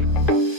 you